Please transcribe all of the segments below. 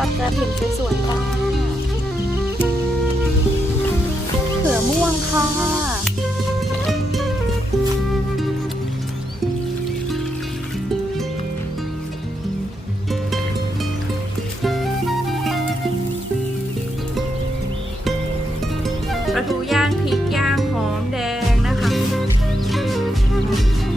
อดกระถิ่นสวยๆจ้าเขือม่วงค่ะ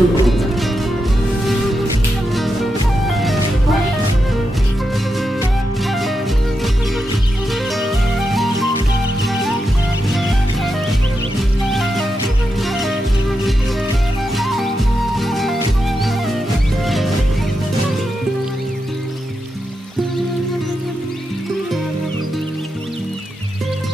to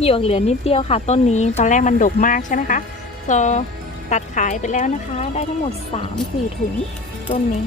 ที่หยวกเหลือนิดเดียวค่ะ ต้นนี้ตอนแรกมันดกมากใช่ไหมคะจะตัดขายไปแล้วนะคะ ได้ทั้งหมด 3-4 ถุงต้นนี้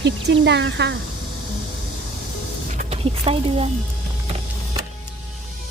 พริกจินดาค่ะพริกไส้เดือน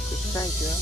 พริกไส้เดือน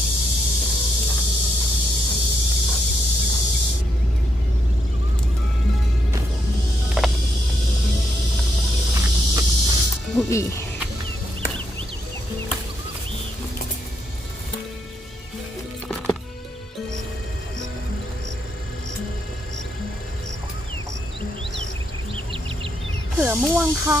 ค่ะ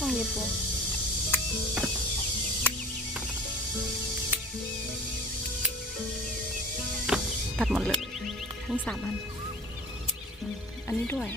ต้องเย็บปูตัดหมดเลย ทั้งสามอัน อันนี้ด้วย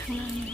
ข้างล่างนี่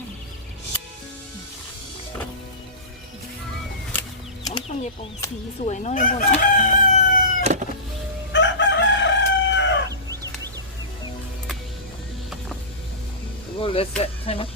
น้ำส้มเยปงสีสวยน้อยบนอะ ここレッセ買います。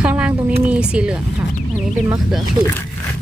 ข้างล่างตรงนี้มีสีเหลืองค่ะ อันนี้เป็นมะเขือขืน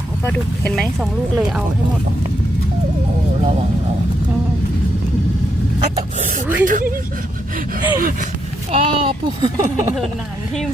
เอาก็ดูเห็นไหมสองลูกเลยเอาให้หมด おお、ラワン、ラワン。 อืม あー、ぽ。 โดนหนามทิ่ม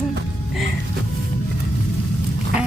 อ่า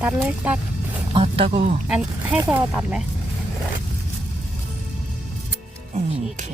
ตัดเลยตัด あったこ。 อันให้ซอตัดไหม โอเค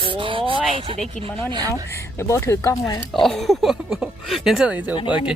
โอ้ยสิได้กินมาเนาะนี่เอาเดี๋ยวโบถือกล้องไว้ 괜찮아 이제 오빠 할게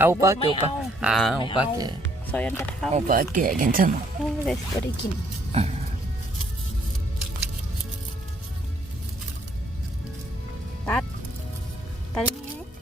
아 오빠 할게 오빠 아 오빠 할게 서연한테 타 오빠 할게 괜찮아 내 스토리긴 낫 다른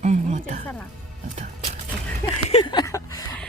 응 맞다 맞다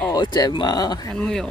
어 제마 안 무요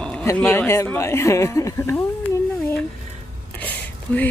어, 헬마이 헬마이ุ้ย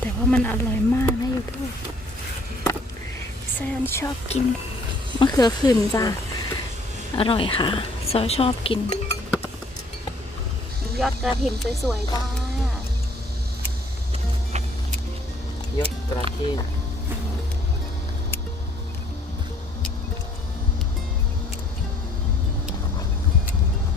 แต่ว่ามันอร่อยมากนะยูทูบแซนชอบกินมะเขือขื่นจ้ะอร่อยค่ะซอยชอบกิน ยอดกระถิ่นสวยๆจ้ายอดกระถิ่น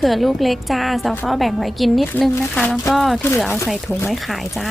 เขือลูกเล็กจ้าเราก็แบ่งไว้กินนิดนึงนะคะ แล้วก็ที่เหลือเอาใส่ถุงไว้ขายจ้า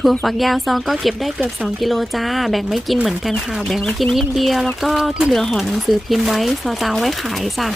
ถั่วฝักยาวซองก็เก็บได้เกือบ 2 กิโลจ้า แบ่งไว้กินเหมือนกันค่ะ แบ่งไว้กินนิดเดียว แล้วก็ที่เหลือห่อหนังสือพิมพ์ไว้ซอจะเอาไว้ขายจ้ะ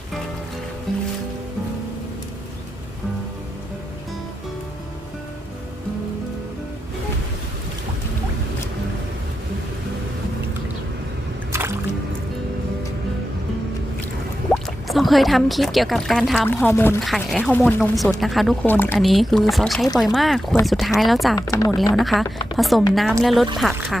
เราเคยทำคลิปเกี่ยวกับการทำฮอร์โมนไข่และฮอร์โมนนมสดนะคะ ทุกคน อันนี้คือเราใช้บ่อยมาก ควรสุดท้ายแล้วจ้ะจะหมดแล้วนะคะ ผสมน้ำและลดผักค่ะ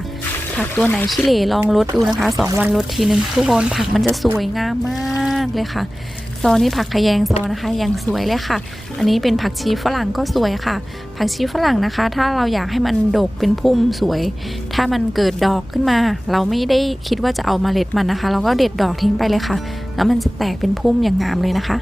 ผักตัวไหนขี้เหร่ลองลดดูนะคะ 2 วันลดทีนึงทุกคนผักมันจะสวยงามมากเลยค่ะ ซอนี่ผักขยงซอนะคะยังสวยเลยค่ะ อันนี้เป็นผักชีฝรั่งก็สวยค่ะ ผักชีฝรั่งนะคะ ถ้าเราอยากให้มันดกเป็นพุ่มสวย ถ้ามันเกิดดอกขึ้นมา เราไม่ได้คิดว่าจะเอามาเล็ดมันนะคะ เราก็เด็ดดอกทิ้งไปเลยค่ะ แล้วมันจะแตกเป็นพุ่มอย่างงามเลยนะคะ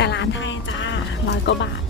แต่ร้านให้จ้าร้อยกว่าบาท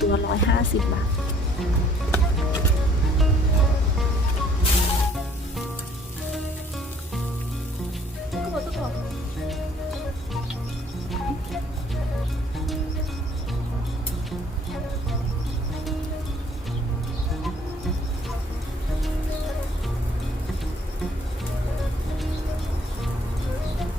ตัวร้อยห้าสิบบาท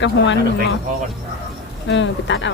กระหวนหนึ่งใส่เนาะกระเพาะก่อนเออไปตัดเอา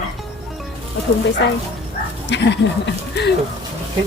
เอาถุงไปใส่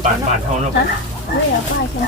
บาทบาทเท่านั้นเฮ้ยเอาไปฉัน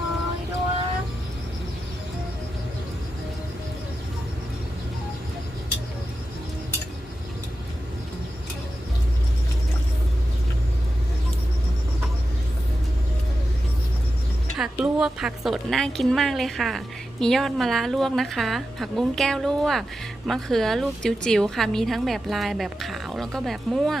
ผักลวก ผักสดน่ากินมากเลยค่ะ มียอดมะระลวกนะคะ ผักบุ้งแก้วลวก มะเขือลูกจิ๋วๆค่ะ มีทั้งแบบลายแบบขาว แล้วก็แบบม่วง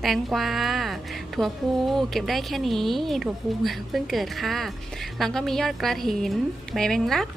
แตงกวา ถั่วพูเก็บได้แค่นี้ ถั่วพูเพิ่งเกิดค่ะ แล้วก็มียอดกระถิน ใบแมงลัก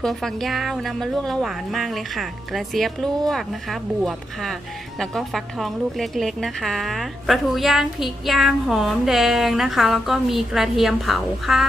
ถั่วฝักยาวนำมาลวกแล้วหวานมากเลยค่ะ กระเจี๊ยบลวกนะคะ บวบค่ะ แล้วก็ฟักทองลูกเล็กๆนะคะ ปลาทูย่างพริกย่างหอมแดงนะคะ แล้วก็มีกระเทียมเผาค่ะ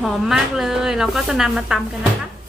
หอมมากเลยเราก็จะนำมาตำกันนะคะ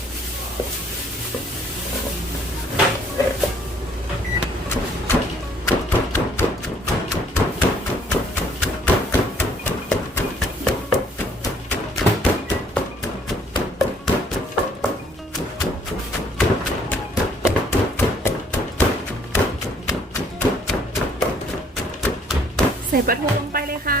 ปลาทูลงไปเลยค่ะ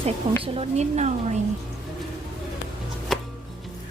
ใส่ผงชูรสนิดหน่อย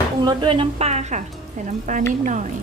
ปรุงรสด้วยน้ำปลาค่ะ ใส่น้ำปลานิดหน่อย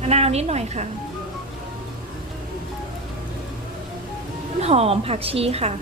มะนาวนิดหน่อยค่ะ นหอมผักชีค่ะ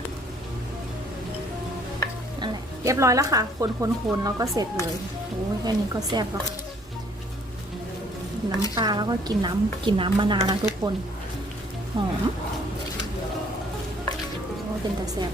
นั่นแหละเรียบร้อยแล้วค่ะ คนคนคนแล้วก็เสร็จเลยโอ้ยแค่นี้ก็แซ่บแล้วค่ะน้ำปลาแล้วก็กินน้ำกินน้ำมะนาวนะทุกคน หอมโอ้ยเป็นแต่แซ่บ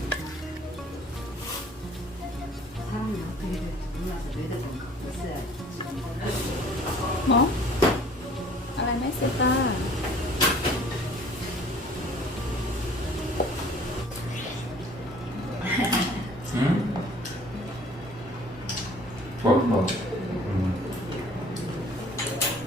หมออะไรไม่เสร็จอะ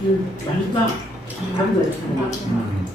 음, 맛있다. 한 거야, 한 거. 음.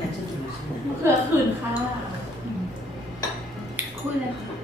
야채도 맛있네. มะเขือขื่นค่ะ คุยเลยค่ะ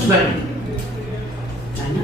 수박이. 아니야?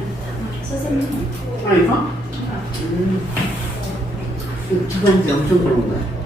아, 이거? 음. 이거 두꺼운데 엄청 그런 거야.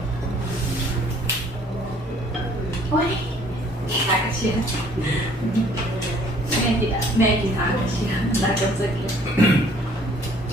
โอ้ยทากระเชียนแม่กินอะแม่กินทากระเชียนแล้วก็จะกิน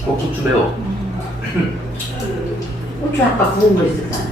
어, 고추 매워. 고추 아까 구운 거 있었잖아.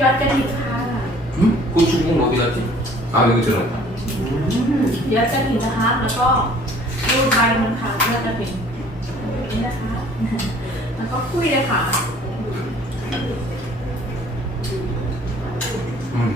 ยอดกระถิ่นค่ะ 응? 고추 국물 어디 갔지? 아, 여기 들어갔다. 음. ยอดกระถิ่นนะคะ แล้วก็รูดใบมันค่ะยอดกระถิ่นนี่นะคะ แล้วก็คุยเลยค่ะ 음,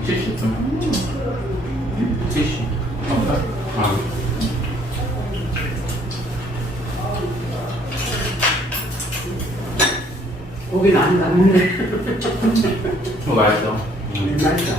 70. 음. 70. 아. 고기는 안 남네. 이거 맛있어. 음, 맛있어.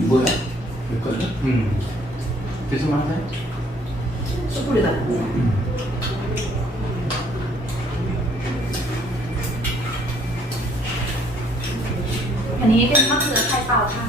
이거야? 여기까지? 음. 계속 맛있어? 숯불에다 구 อันนี้เป็นมะเขือไข่เปล่าค่ะ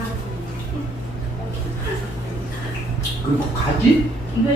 그뭐 가지? 네.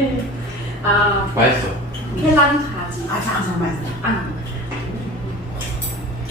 아, 맛있어. 계란 가지. 아, 장사 맛있어. 아,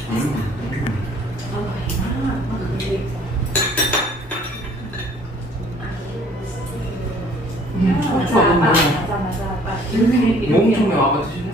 음. 음, 맞아, 좋아, 너무 맞아, 맛있어. 맞아, 맞아, 맞아. 몸통에 아빠 드실래?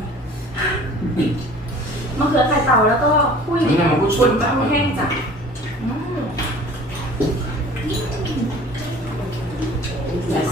มะเขือไข่เต่าแล้วก็คุย 왜냐면 고추 บนบะแห้งจ้ะอื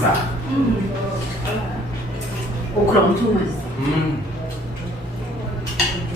맛있어. 오크라. อืม 오크라 엄청 맛있어. 음.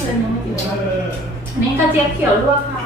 เลยน้องไม่กินอันนี้กระเจี๊ยบเขียวลวกค่ะ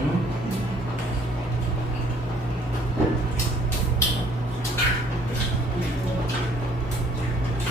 음.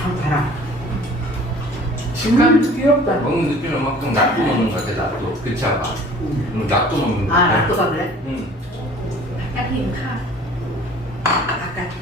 아, 달아. 식감? 귀엽다. 먹는 느낌은 막 낫도 먹는 것 같아, 낫도. 그치, 아빠? 음, 낫도 먹는 것 아, 같아. 라또가 그래? 응. กระถิ่นค่ะ 아까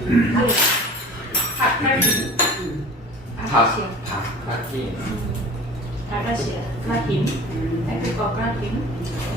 ผักข้าวผักผักผักที่ผักกระเชียกระถิ่นไอ้คือกอกระถิ่น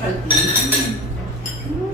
กระถิ่น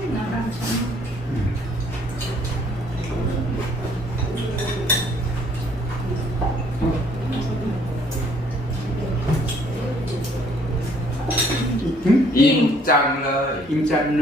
임장 러 임장 너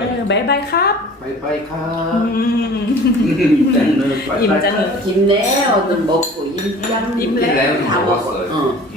เออบายบายครับ 바이바이 카 อืม 임장 너 อิ่มจังเลย 김내 얻어 먹고 임장 임래? 레몬 다 먹었어요. 먹어. 어. 응.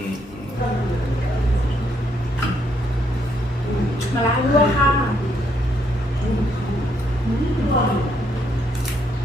มาล้างด้วยค่ะ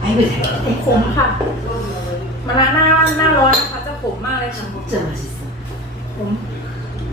아이고 잘했대. ขมค่ะมาล้างหน้าหน้าร้อนนะคะจะขมมากเลยค่ะ 진짜 맛있어. ขม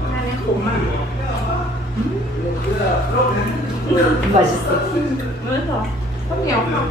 หน้านี้ขมมาก 맛있어. เนื้อหรอข้าวเหนียวค่ะ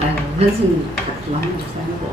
아유, 현승 닭도 하나 사는 거.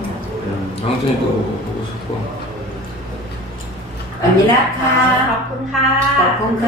영준이도 보고 싶고. 아미라 ข 카. อบคุณค่ะ 덕분카.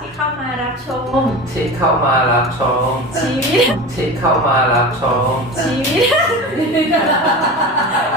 ที่เข้ามารับชม ที่เข้ามารับชม ชีวิต ที่เข้ามารับชม ชีวิต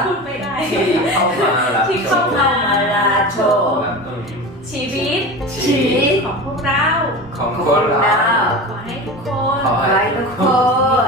พูดไม่ได้ ที่เข้ามาละที่เข้ามาลาชมชีวิตชีวิตของพวกเรา ของคนเรา ขอให้ทุกคนขอให้ทุกคน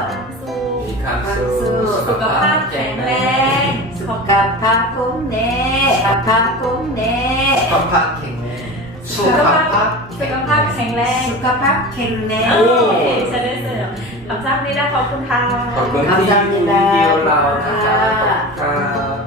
มีความสุขสุขภาพแข็งแรงสุขภาพคุ้มเน่สุขภาพคุ้มเน่สุขภาพแข็งแรงสุขภาพสุขภาพแข็งแรงสุขภาพแข็งแรงเสนอเสนอคำสั่งนี้นะขอบคุณค่ะขอบคุณที่ดูเดีโอเรานะคะขบค่ะ